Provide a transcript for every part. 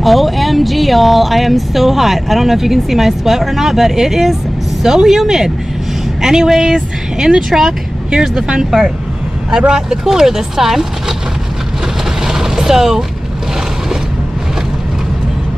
OMG, y'all. I am so hot. I don't know if you can see my sweat or not, but it is so humid. Anyways, in the truck, here's the fun part. I brought the cooler this time. So,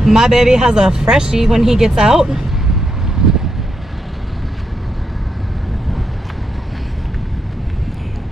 my baby has a freshie when he gets out.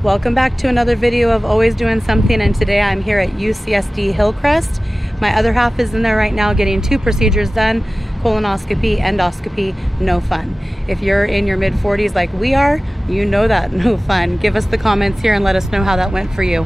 Welcome back to another video of Always Doing Something and today I'm here at UCSD Hillcrest. My other half is in there right now getting two procedures done, colonoscopy, endoscopy, no fun. If you're in your mid 40s like we are, you know that, no fun. Give us the comments here and let us know how that went for you.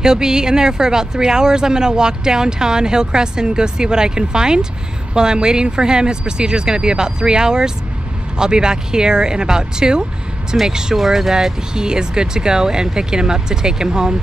He'll be in there for about three hours. I'm gonna walk downtown Hillcrest and go see what I can find. While I'm waiting for him, his procedure is gonna be about three hours. I'll be back here in about two to make sure that he is good to go and picking him up to take him home.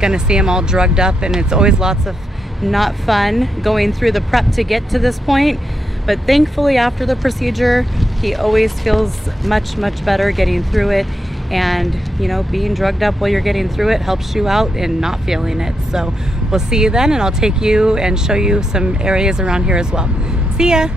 Gonna see him all drugged up and it's always lots of not fun going through the prep to get to this point. But thankfully after the procedure, he always feels much, much better getting through it. And you know, being drugged up while you're getting through it helps you out in not feeling it. So we'll see you then and I'll take you and show you some areas around here as well. See ya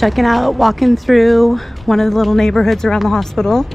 checking out, walking through one of the little neighborhoods around the hospital.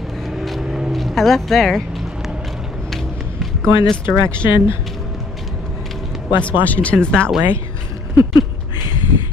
I left there, going this direction. West Washington's that way.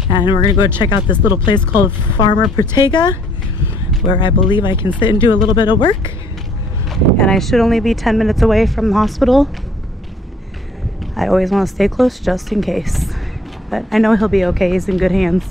and we're gonna go check out this little place called Farmer Bottega, where I believe I can sit and do a little bit of work. And I should only be 10 minutes away from the hospital. I always wanna stay close just in case. But I know he'll be okay, he's in good hands.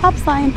Stop sign.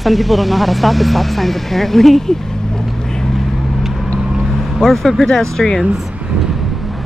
Some people don't know how to stop at stop signs apparently. or for pedestrians.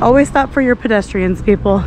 Always stop for your pedestrians, people.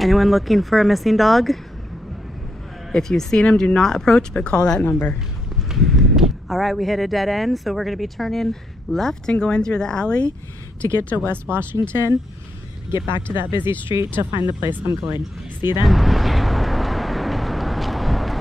Anyone looking for a missing dog? If you've seen him, do not approach, but call that number. All right, we hit a dead end, so we're gonna be turning left and going through the alley to get to West Washington, get back to that busy street to find the place I'm going see you then.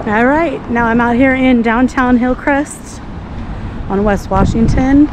All right, now I'm out here in downtown Hillcrest on West Washington,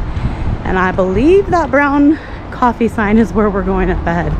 and I believe that brown coffee sign is where we're going up ahead.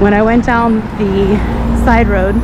When I went down the side road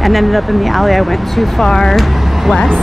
and ended up in the alley, I went too far west.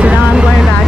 So now I'm going back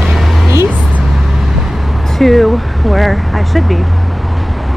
to where I should be.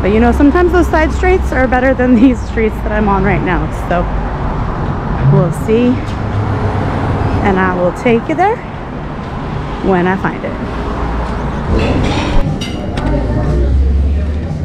But you know, sometimes those side streets are better than these streets that I'm on right now. So we'll see. And I will take you there when I find it.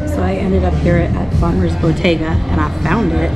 So I ended up here at Farmer's Bottega and I found it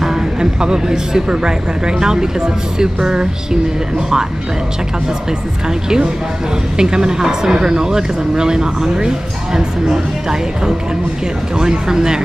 um, I'm probably super bright red right now because it's super humid and hot, but check out this place, it's kind of cute. I think I'm gonna have some granola because I'm really not hungry and some Diet Coke and we'll get going from there.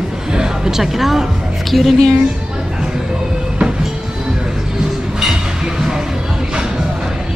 But check it out, it's cute in here.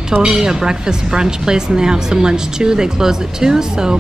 Totally a breakfast brunch place and they have some lunch too. They close at 2, so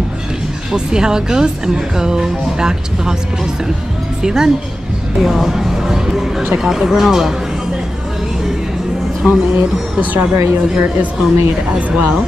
we'll see how it goes and we'll go back to the hospital soon. See you then. Y'all. Check out the granola. It's homemade. The strawberry yogurt is homemade as well.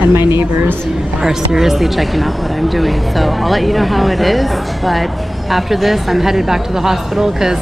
And my neighbors are seriously checking out what I'm doing. So I'll let you know how it is. But after this, I'm headed back to the hospital because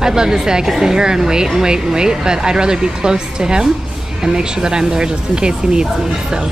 I'd love to say I could sit here and wait and wait and wait, but I'd rather be close to him and make sure that I'm there just in case he needs me. So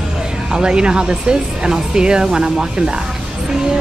I'll let you know how this is and I'll see you when I'm walking back. See you.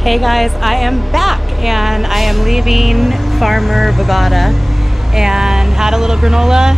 Hey guys, I am back and I am leaving Farmer Bottega and had a little granola,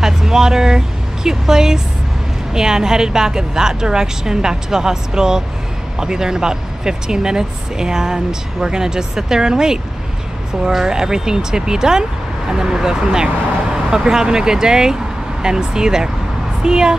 had some water, cute place, and headed back that direction, back to the hospital. I'll be there in about 15 minutes and we're gonna just sit there and wait for everything to be done and then we'll go from there. Hope you're having a good day and see you there. See ya.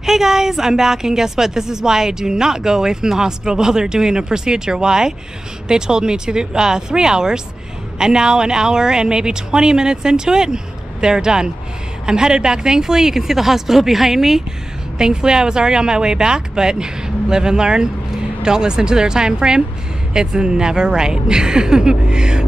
Hey guys, I'm back and guess what? This is why I do not go away from the hospital while they're doing a procedure. Why? They told me to uh, three hours and now an hour and maybe 20 minutes into it, they're done. I'm headed back, thankfully. You can see the hospital behind me. Thankfully, I was already on my way back, but live and learn. don't listen to their time frame, it's never right.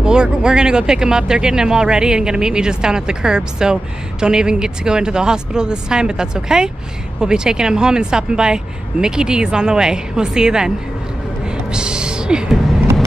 well, we're, we're gonna go pick him up. They're getting him all ready and gonna meet me just down at the curb. So don't even get to go into the hospital this time, but that's okay. We'll be taking him home and stopping by Mickey D's on the way. We'll see you then.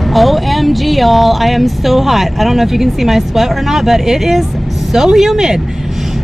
OMG, y'all. I am so hot. I don't know if you can see my sweat or not, but it is so humid.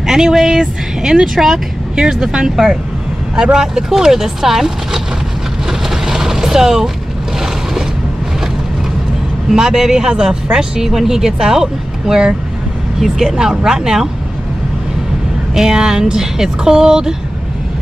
Anyways, in the truck, here's the fun part. I brought the cooler this time. So my baby has a freshie when he gets out where he's getting out right now. And it's cold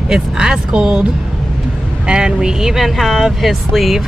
it's ice cold and we even have his sleeve.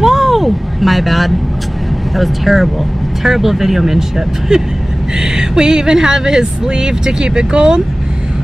Whoa! My bad. That was terrible. Terrible video manship we even have his sleeve to keep it cold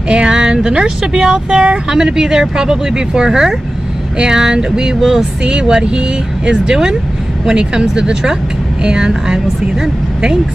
and the nurse should be out there. I'm gonna be there probably before her and we will see what he is doing when he comes to the truck and I will see you then. Thanks.